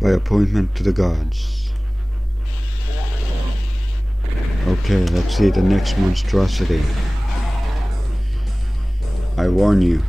by appointment to the gods. Okay, let's see the next monstrosity. I warn you,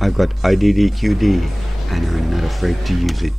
I've got IDDQD and I'm not afraid to use it.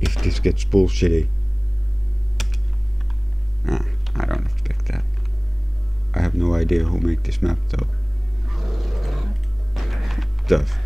If this gets bullshitty. Ah, I don't expect that. I have no idea who made this map though. Duff.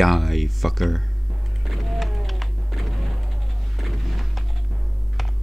Die, fucker.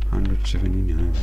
179.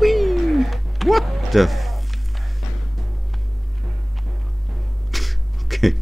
Whee! What the Okay.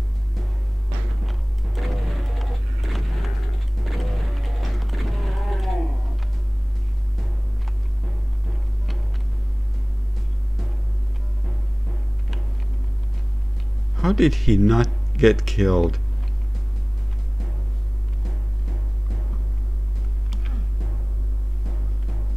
How did he not get killed?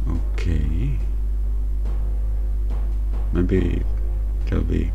Okay. Maybe they'll be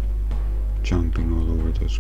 jumping all over those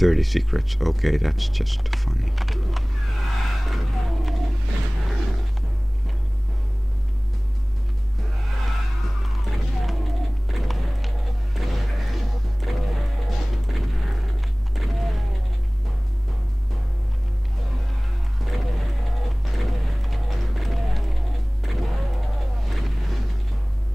30 secrets. Okay, that's just fun.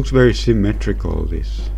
Looks very symmetrical, this.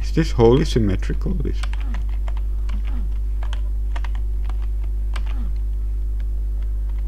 Is this wholly symmetrical, this?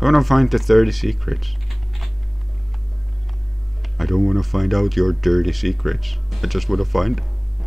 I wanna find the 30 secrets. I don't wanna find out your dirty secrets. I just wanna find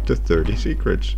the 30 secrets.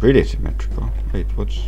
Pretty symmetrical. Wait, what's... Uh.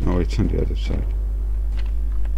No, on the other side.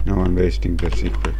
Now I'm wasting the secret.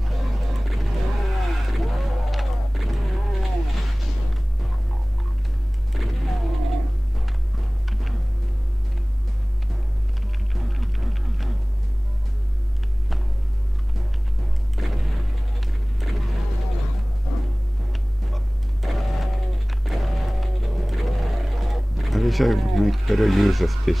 Wish I would make better use of this.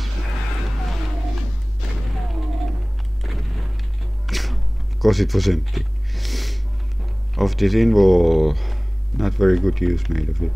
Because it was empty. Of this invul, not very good use made of it.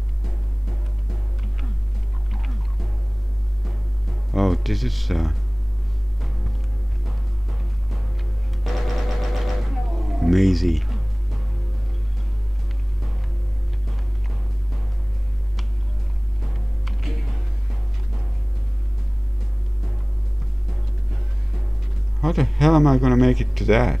Am I gonna make it to that?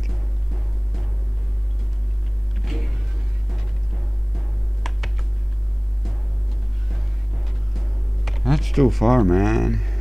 That's too far, man.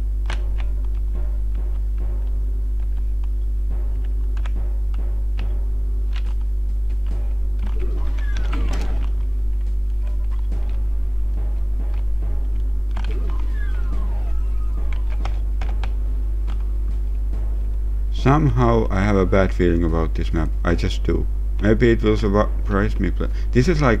Somehow I have a bad feeling about this map. I just do. Maybe it will surprise me. This is like,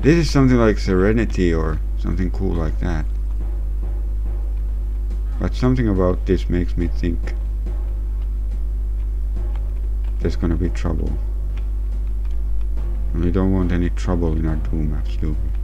this is something like Serenity or something cool like that. But something about this makes me think there's gonna be trouble. And we don't want any trouble in our Doom maps, do we?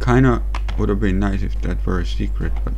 Kinda would have been nice if that were a secret, but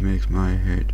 makes my head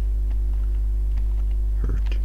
hurt.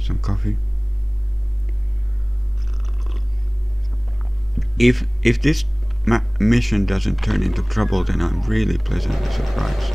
Some coffee. If if this mission doesn't turn into trouble, then I'm really pleasantly surprised.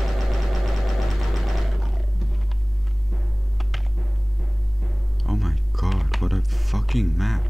Oh my god, what a fucking map.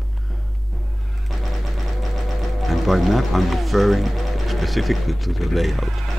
And by map, I'm referring specifically to the layout.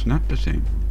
Is not the same.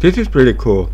This is pretty cool.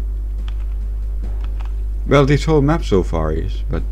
Well, this whole map so far is, but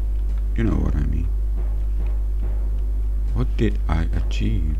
you know what I mean. What did I achieve?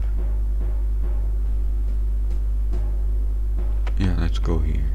Yeah, let's go here.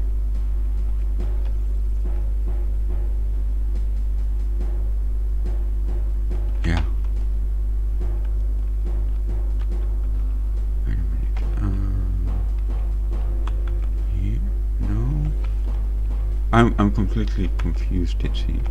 I'm I'm completely confused. It seems.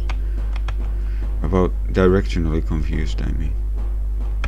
About directionally confused. I mean.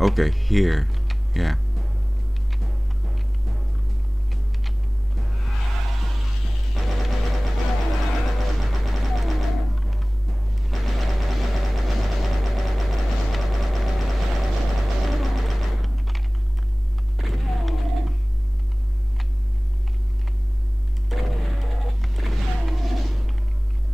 Okay, here. Yeah.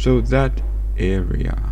So that area.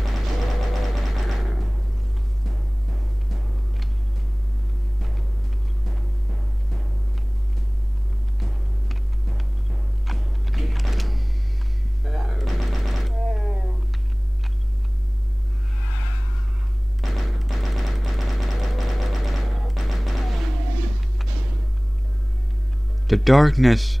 Darkness,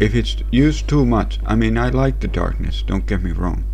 if it's used too much, I mean, I like the darkness, don't get me wrong.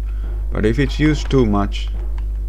But if it's used too much,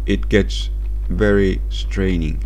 it gets very straining.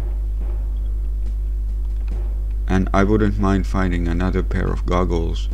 And I wouldn't mind finding another pair of goggles.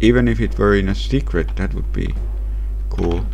Even if it were in a secret, that would be cool.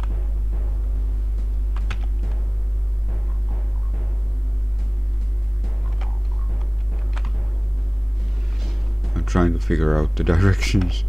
Trying to figure out the directions.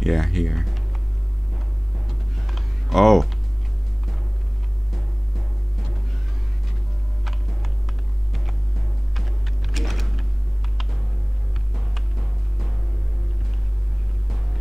Yeah, here. Oh.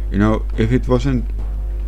You know, if it wasn't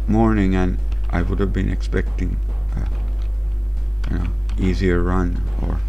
morning and I would have been expecting a you know, easier run or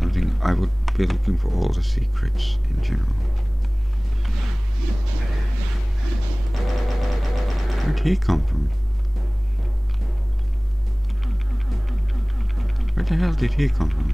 something, I would be looking for all the secrets in general. Where'd he come from? Where the hell did he come from?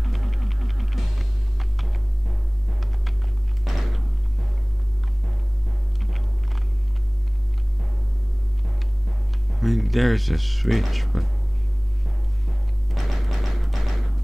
I mean, there's a switch, but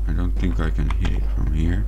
I don't think I can hit it from here.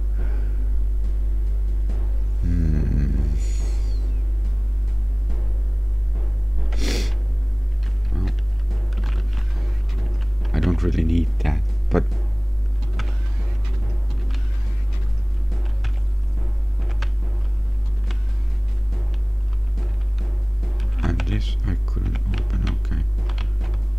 Hmm.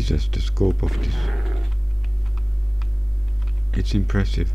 Jesus, the scope of this. It's impressive.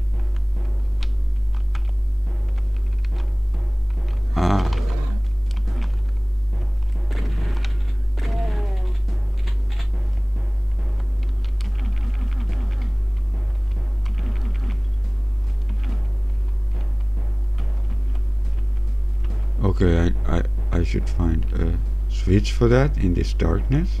Okay, I, I, I should find a switch for that in this darkness.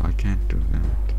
I can't do that.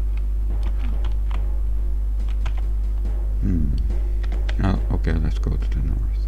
Hmm. Oh, okay, let's go to the north.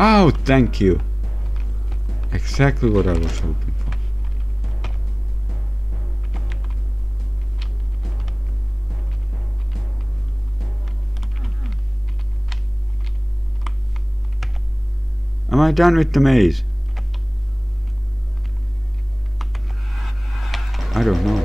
Oh, thank you! Exactly what I was hoping for. Am I done with the maze? I don't know.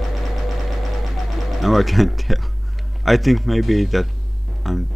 No, I can't tell. I think maybe that I'm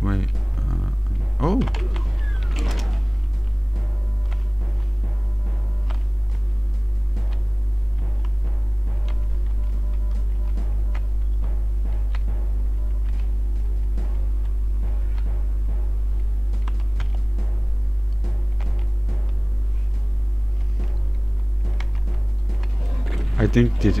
think this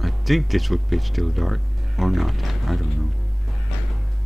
I think this would be still dark or not. I don't know.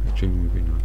Actually maybe not.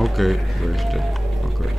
Okay, where's fucker?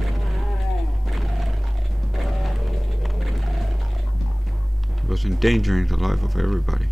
He was endangering the life of everybody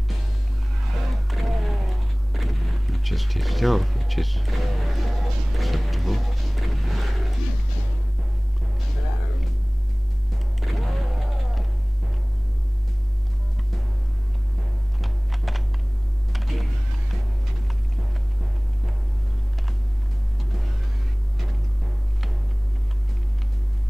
just himself, which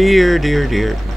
dear, dear, dear.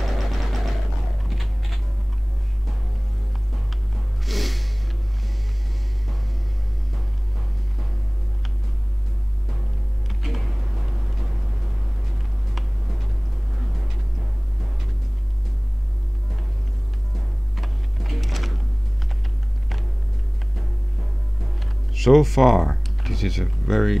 So far, this is a very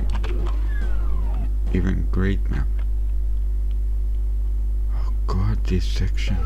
even great map. Oh god, these sections.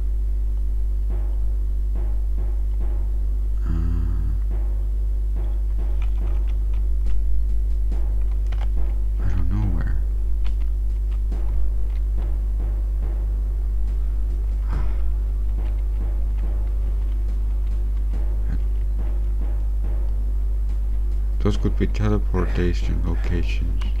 Could be teleportation locations.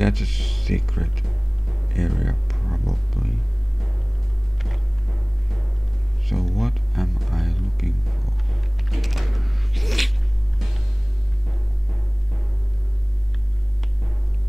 That's a secret area, probably. So what am I looking for?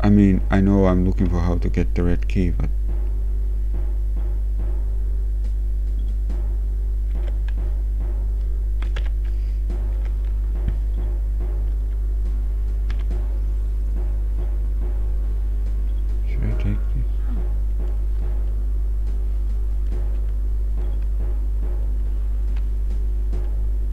I mean, I know I'm looking for how to get the red key, but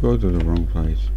go to the wrong place?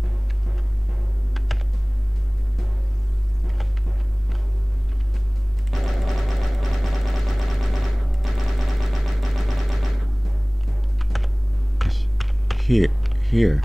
Here. Here.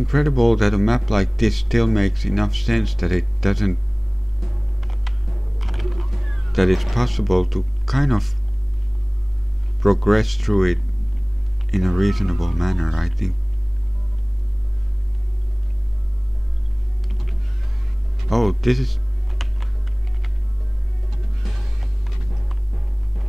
Incredible that a map like this still makes enough sense that it doesn't that it's possible to kind of progress through it in a reasonable manner, I think. Oh, this is...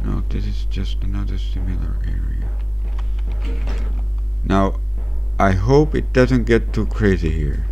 No, this is just another similar area. Now, I hope it doesn't get too crazy here.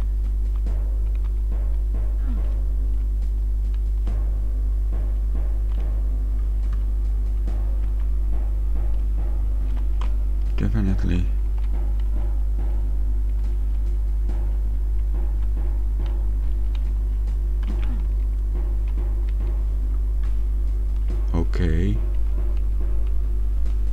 Definitely.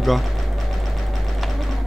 Hey, Olga.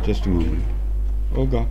Just a moment. Olga.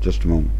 Just a moment.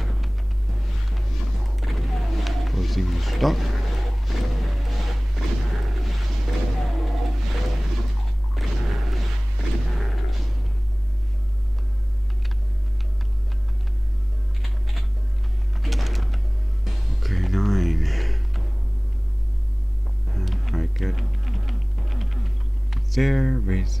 There with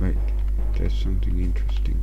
wait, there's something interesting.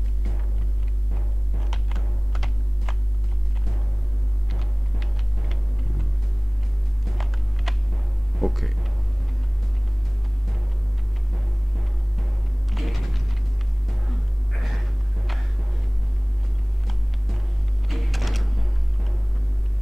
Okay.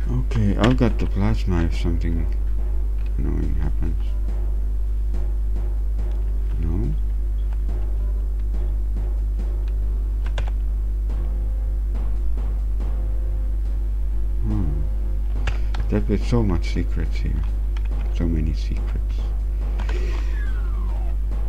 Okay, I've got the plasma if something annoying happens. There's so much secrets here. So many secrets.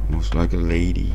Almost like a lady.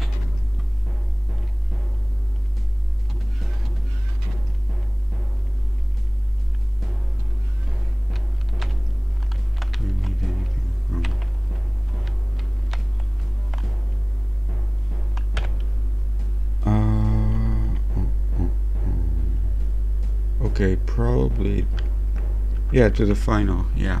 Yeah, to the final. Yeah.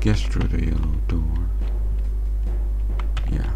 Guess through the yellow door. Yeah.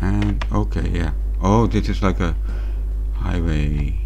And okay, yeah. Oh, this is like a highway.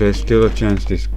There's still a chance this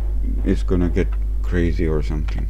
is gonna get crazy or something.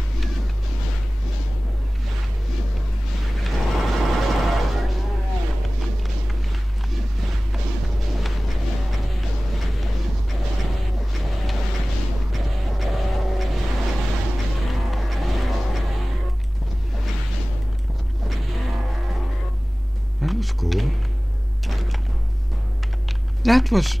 Was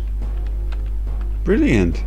brilliant.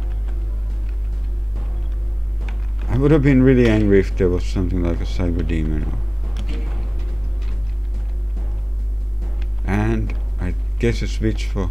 I would have been really angry if there was something like a Cyberdemon. And I guess a switch for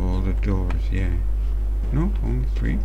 all the doors, yeah. No, only three.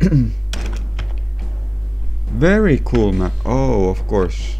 Very cool map. Oh, of course.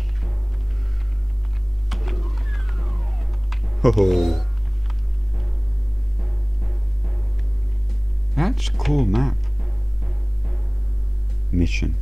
Oh. That's cool map. Mission.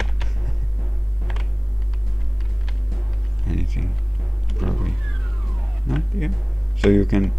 Anything? Probably. Not yeah. So you can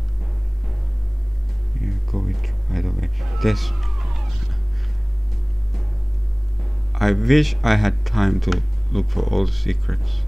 yeah, go it right away. This I wish I had time to look for all the secrets.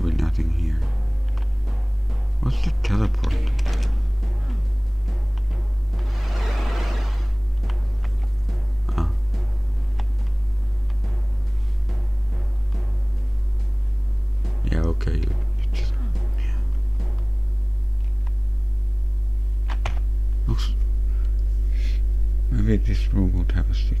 Maybe this room would have a secret.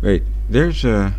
Wait, there's a...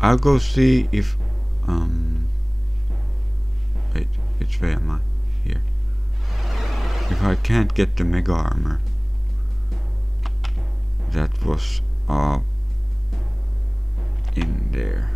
I'll go see if... Um... Wait, which way am I? Here. If I can't get the mega armor. That was... Uh... In there.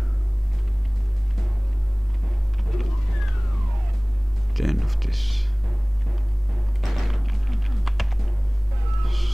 The end of this.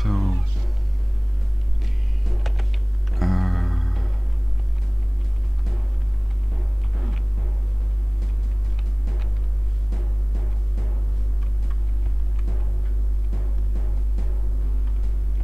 So, uh,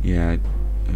yeah, uh,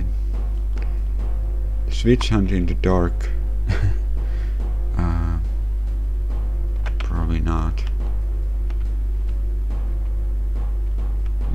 switch hunt in the dark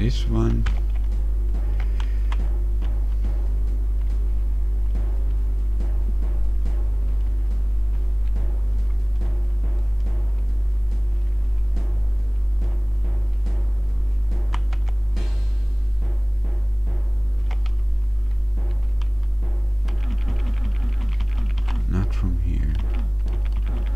this one.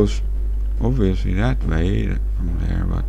Goes obviously that way from there, but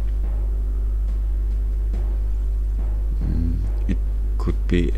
mm, it could be.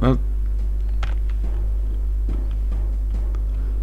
Well,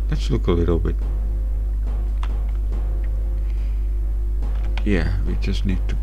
let's look a little bit. Yeah, we just need to.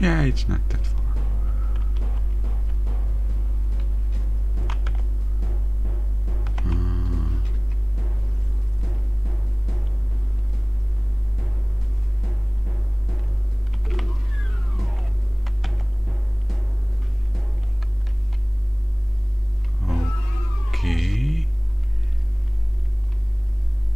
Yeah, it's not that far.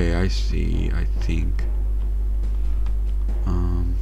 Okay, I see, I think. Um,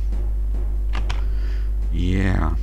yeah.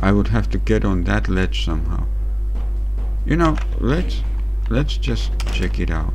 I would have to get on that ledge somehow. You know, let's let's just check it out.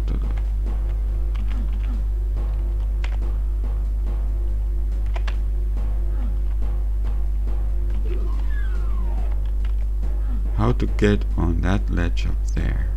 How to get on that ledge up there?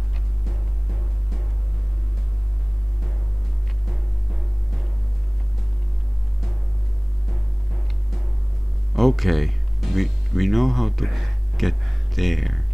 Okay, we we know how to get there.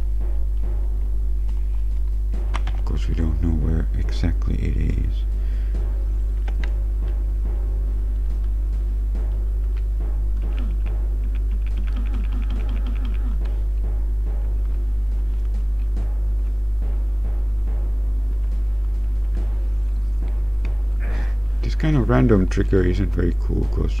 This kind of random trigger isn't very cool because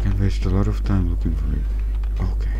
can waste a lot of time looking for it. Okay.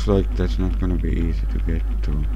Looks like that's not gonna be easy to get to.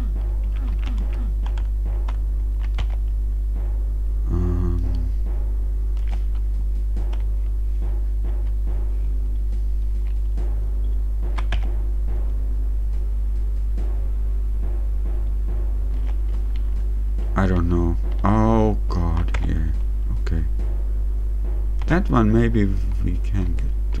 One maybe we can get to.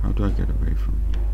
How do I get away from here?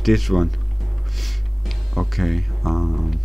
This one. Okay, um...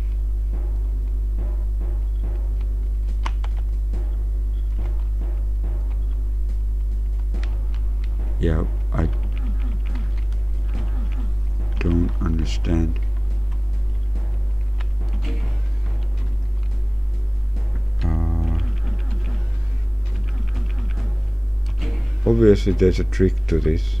there's a trick to this.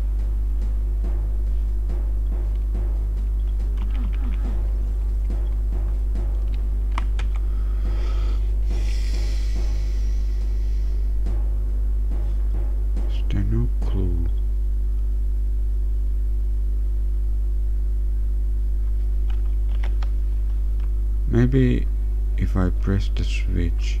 Maybe if I press the switch,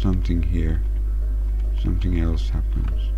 something here, something else happens.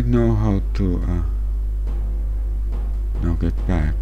Quite know how to uh, now get back.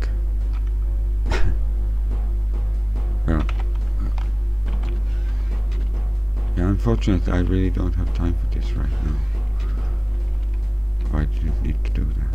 well, uh, yeah, unfortunately, I really don't have time for this right now. I didn't need to do that.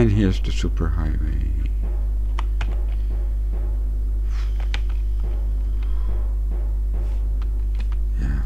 And here's the superhighway. Yeah.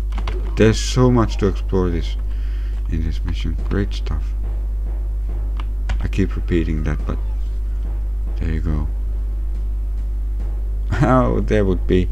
There's so much to explore this in this mission. Great stuff. I keep repeating that, but there you go. Oh, there would be.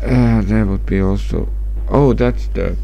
Uh, there would be also. Oh, that's the.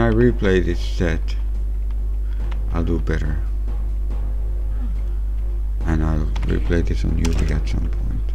When I replay this set, I'll do better. And I'll replay this on UV at some point.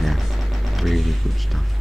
Yeah, really good stuff.